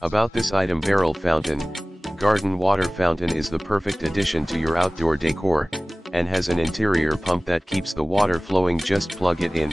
About this item barrel fountain, garden water fountain is the perfect addition to your outdoor decor, and has an interior pump that keeps the water flowing. Just plug it in,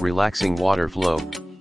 relaxing water flow,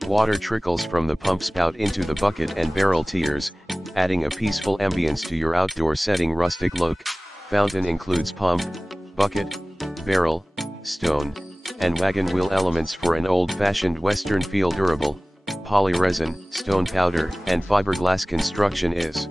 water trickles from the pump spout into the bucket and barrel tiers, adding a peaceful ambience to your outdoor setting. Rustic look, fountain includes pump, bucket, barrel, stone, and wagon wheel elements for an old-fashioned western feel. Durable, polyresin, stone powder, and fiberglass construction is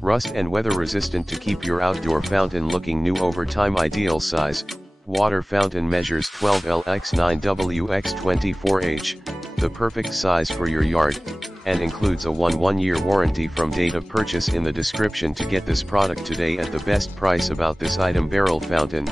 rust and weather resistant to keep your outdoor fountain looking new over time. Ideal size, water fountain measures 12L x 9W x 24H, the perfect size for your yard, and includes a 1 1 year warranty from date of purchase in the description. To get this product today at the best price about this item barrel fountain,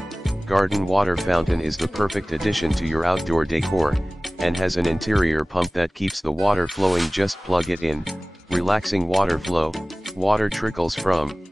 garden water fountain is the perfect addition to your outdoor decor, and has an interior pump that keeps the water flowing just plug it in, relaxing water flow, water trickles from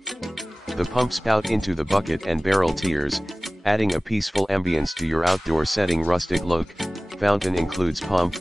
the pump spout into the bucket and barrel tiers, adding a peaceful ambience to your outdoor setting. Rustic look, fountain includes pump,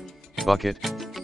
bucket,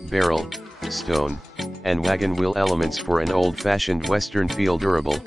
barrel, stone, and wagon wheel elements for an old-fashioned western feel durable,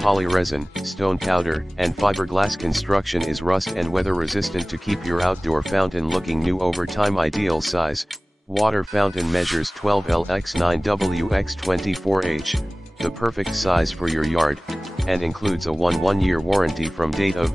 polyresin, stone powder, and fiberglass construction is rust and weather resistant to keep your outdoor fountain looking new over time. Ideal size, water fountain measures 12L x 9W x 24H, the perfect size for your yard, and includes a 1 1 year warranty from date of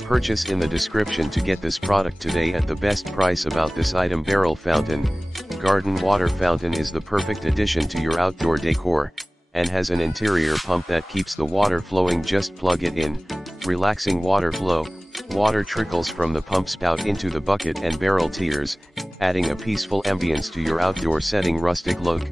purchase. In the description to get this product today at the best price about this item barrel fountain, garden water fountain is the perfect addition to your outdoor decor, and has an interior pump that keeps the water flowing just plug it in, relaxing water flow, water trickles from the pump spout into the bucket and barrel tiers, adding a peaceful ambience to your outdoor setting rustic look,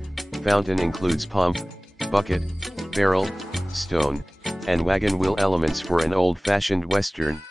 fountain includes pump, bucket, barrel, stone, and wagon wheel elements for an old-fashioned western.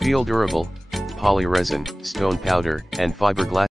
Feel durable, polyresin, stone powder, and fiberglass